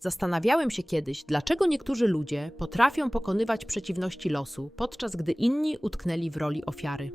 Zastanawiałem się kiedyś, dlaczego niektórzy ludzie potrafią pokonywać przeciwności losu, podczas gdy inni utknęli w roli ofiary.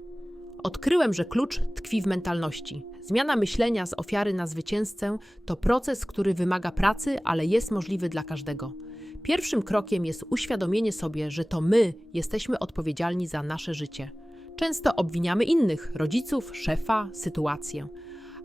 Odkryłem, że klucz tkwi w mentalności. Zmiana myślenia z ofiary na zwycięzcę to proces, który wymaga pracy, ale jest możliwy dla każdego. Pierwszym krokiem jest uświadomienie sobie, że to my jesteśmy odpowiedzialni za nasze życie. Często obwiniamy innych, rodziców, szefa, sytuację.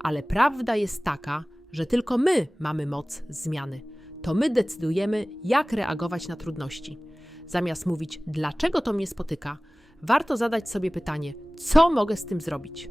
Ale prawda jest taka, że tylko my mamy moc zmiany. To my decydujemy, jak reagować na trudności. Zamiast mówić, dlaczego to mnie spotyka, warto zadać sobie pytanie, co mogę z tym zrobić.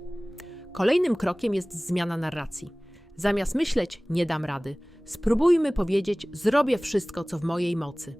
Kolejnym krokiem jest zmiana narracji. Zamiast myśleć, nie dam rady, spróbujmy powiedzieć, zrobię wszystko, co w mojej mocy.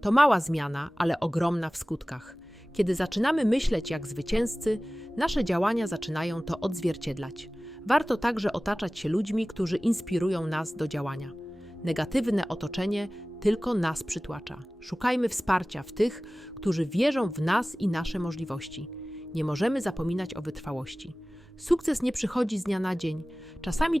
To mała zmiana, ale ogromna w skutkach. Kiedy zaczynamy myśleć jak zwycięzcy, nasze działania zaczynają to odzwierciedlać. Warto także otaczać się ludźmi, którzy inspirują nas do działania. Negatywne otoczenie tylko nas przytłacza. Szukajmy wsparcia w tych, którzy wierzą w nas i nasze możliwości. Nie możemy zapominać o wytrwałości. Sukces nie przychodzi z dnia na dzień. Czasami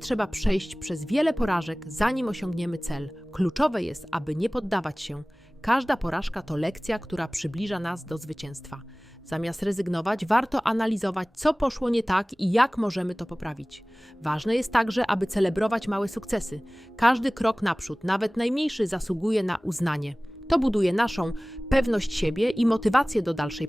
trzeba przejść przez wiele porażek, zanim osiągniemy cel. Kluczowe jest, aby nie poddawać się. Każda porażka to lekcja, która przybliża nas do zwycięstwa. Zamiast rezygnować, warto analizować, co poszło nie tak i jak możemy to poprawić. Ważne jest także, aby celebrować małe sukcesy. Każdy krok naprzód, nawet najmniejszy, zasługuje na uznanie. To buduje naszą pewność siebie i motywację do dalszej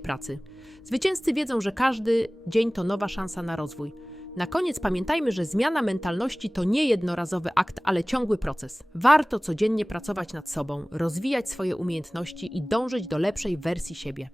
pracy. Zwycięzcy wiedzą, że każdy dzień to nowa szansa na rozwój. Na koniec pamiętajmy, że zmiana mentalności to nie jednorazowy akt, ale ciągły proces. Warto codziennie pracować nad sobą, rozwijać swoje umiejętności i dążyć do lepszej wersji siebie.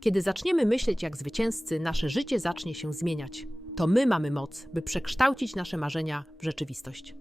Kiedy zaczniemy myśleć jak zwycięzcy, nasze życie zacznie się zmieniać. To my mamy moc, by przekształcić nasze marzenia w rzeczywistość.